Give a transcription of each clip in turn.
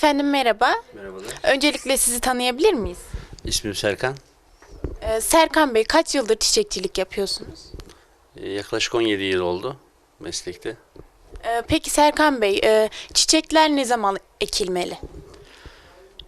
Efendim merhaba. Merhabalar. Öncelikle sizi tanıyabilir miyiz? İsmim Serkan. Ee, Serkan Bey kaç yıldır çiçekçilik yapıyorsunuz? Ee, Yaklaşık 17 yıl oldu meslekte. Ee, peki Serkan Bey, e, çiçekler ne zaman ekilmeli?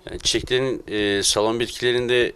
Yani çiçeklerin e, salon bitkilerinde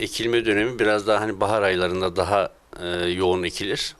ekilme dönemi biraz daha hani bahar aylarında daha e, yoğun ekilir.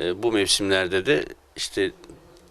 E, bu mevsimlerde de işte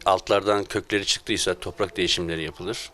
altlardan kökleri çıktıysa toprak değişimleri yapılır.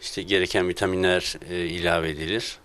İşte gereken vitaminler e, ilave edilir.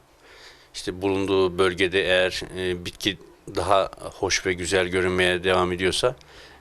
İşte bulunduğu bölgede eğer e, bitki daha hoş ve güzel görünmeye devam ediyorsa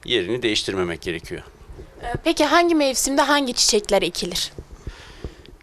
yerini değiştirmemek gerekiyor. Ee, peki hangi mevsimde hangi çiçekler ekilir?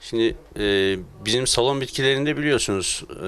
Şimdi e, bizim salon bitkilerinde biliyorsunuz e,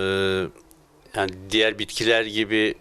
yani diğer bitkiler gibi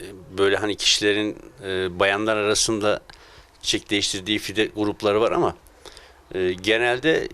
e, böyle hani kişilerin e, bayanlar arasında çiçek değiştirdiği fide grupları var ama e, genelde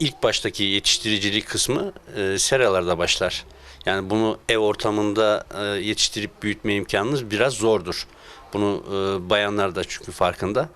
ilk baştaki yetiştiricilik kısmı e, seralarda başlar. Yani bunu ev ortamında e, yetiştirip büyütme imkanınız biraz zordur. Bunu e, bayanlar da çünkü farkında.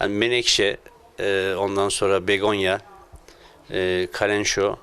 Yani menekşe, e, ondan sonra begonya, e, kalenşo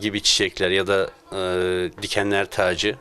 gibi çiçekler ya da e, dikenler tacı,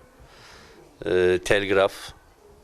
e, telgraf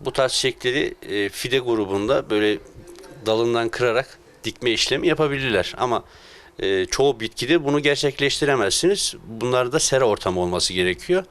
bu tarz çiçekleri e, fide grubunda böyle dalından kırarak dikme işlemi yapabilirler. Ama e, çoğu bitkide bunu gerçekleştiremezsiniz. Bunlarda sera ortamı olması gerekiyor.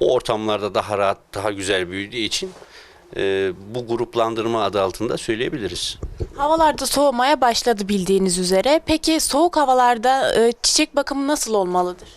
O ortamlarda daha rahat, daha güzel büyüdüğü için e, bu gruplandırma adı altında söyleyebiliriz. Havalarda soğumaya başladı bildiğiniz üzere. Peki soğuk havalarda e, çiçek bakımı nasıl olmalıdır?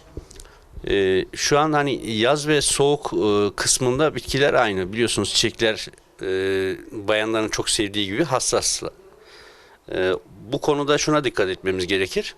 Ee, şu an hani yaz ve soğuk e, kısmında bitkiler aynı. Biliyorsunuz çiçekler e, bayanların çok sevdiği gibi hassas. E, bu konuda şuna dikkat etmemiz gerekir.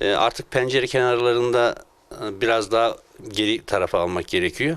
E, artık pencere kenarlarında e, biraz daha geri tarafa almak gerekiyor.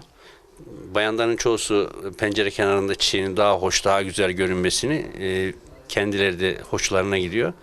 Bayanların çoğusu pencere kenarında çiçeğinin daha hoş, daha güzel görünmesini e, kendileri de hoşlarına gidiyor.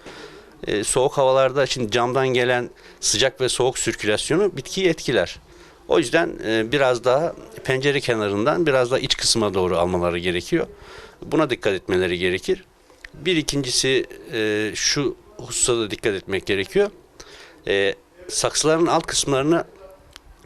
E, soğuk havalarda şimdi camdan gelen sıcak ve soğuk sirkülasyonu bitkiyi etkiler. O yüzden e, biraz daha pencere kenarından biraz daha iç kısma doğru almaları gerekiyor. Buna dikkat etmeleri gerekir. Bir ikincisi e, şu hususa da dikkat etmek gerekiyor. E, saksıların alt kısımlarını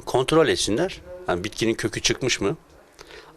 kontrol etsinler. Yani bitkinin kökü çıkmış mı?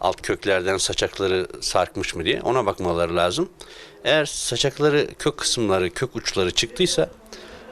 alt köklerden saçakları sarkmış mı diye ona bakmaları lazım. Eğer saçakları kök kısımları, kök uçları çıktıysa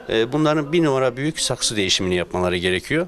e, bunların bir numara büyük saksı değişimini yapmaları gerekiyor.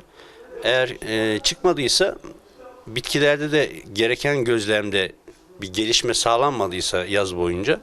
Eğer e, çıkmadıysa bitkilerde de gereken gözlemde bir gelişme sağlanmadıysa yaz boyunca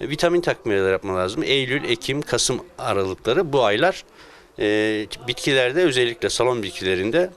e, vitamin takviyeleri yapma lazım. Eylül, Ekim, Kasım aralıkları bu aylar e, bitkilerde özellikle salon bitkilerinde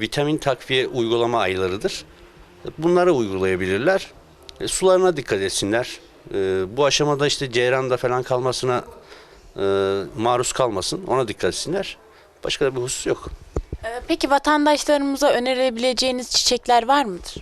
vitamin takviye uygulama aylarıdır. Bunları uygulayabilirler. E, sularına dikkat etsinler. E, bu aşamada işte ceyranda falan kalmasına e, maruz kalmasın. Ona dikkat etsinler. Başka da bir husus yok. Ee, peki vatandaşlarımıza önerebileceğiniz çiçekler var mıdır?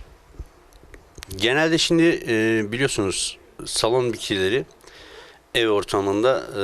Genelde şimdi e, biliyorsunuz salon bitkileri ev ortamında e,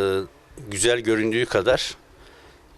güzel göründüğü kadar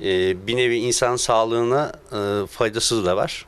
e, bir nevi insan sağlığına e, faydası da var.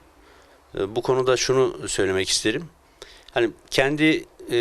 E, bu konuda şunu söylemek isterim. Hani kendi e,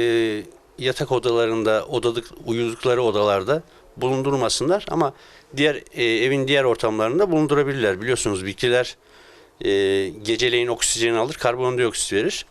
yatak odalarında, odadık, uyudukları odalarda bulundurmasınlar ama diğer e, evin diğer ortamlarında bulundurabilirler. Biliyorsunuz bitkiler e, geceleyin oksijen alır, karbondioksit verir.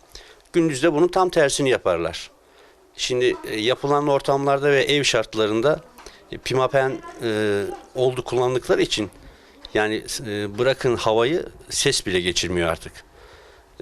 Gündüz de bunun tam tersini yaparlar. Şimdi e, yapılan ortamlarda ve ev şartlarında e, pimapen e, oldu kullandıkları için yani e, bırakın havayı ses bile geçirmiyor artık.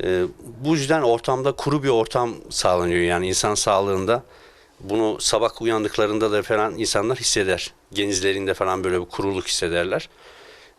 E, bu yüzden ortamda kuru bir ortam sağlanıyor yani insan sağlığında. Bunu sabah uyandıklarında da falan insanlar hisseder. Genizlerinde falan böyle bir kuruluk hissederler.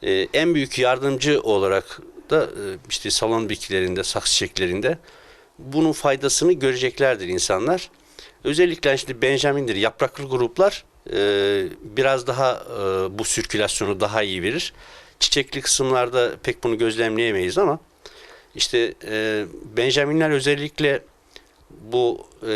E, en büyük yardımcı olarak da e, işte salon bitkilerinde, saksı çiçeklerinde bunun faydasını göreceklerdir insanlar. Özellikle işte Benjamin'dir, yapraklı gruplar e, biraz daha e, bu sirkülasyonu daha iyi verir. Çiçekli kısımlarda pek bunu gözlemleyemeyiz ama işte e, Benjaminler özellikle bu e,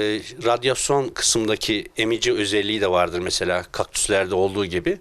radyasyon kısımdaki emici özelliği de vardır mesela kaktüslerde olduğu gibi.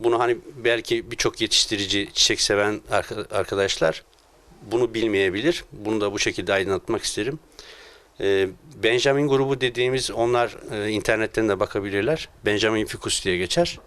Bunu hani belki birçok yetiştirici, çiçek seven arka- arkadaşlar bunu bilmeyebilir. Bunu da bu şekilde aydınlatmak isterim. E, Benjamin grubu dediğimiz onlar e, internetten de bakabilirler. Benjamin ficus diye geçer.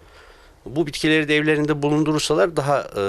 Bu bitkileri de evlerinde bulundurursalar daha e,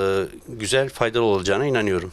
güzel, faydalı olacağına inanıyorum.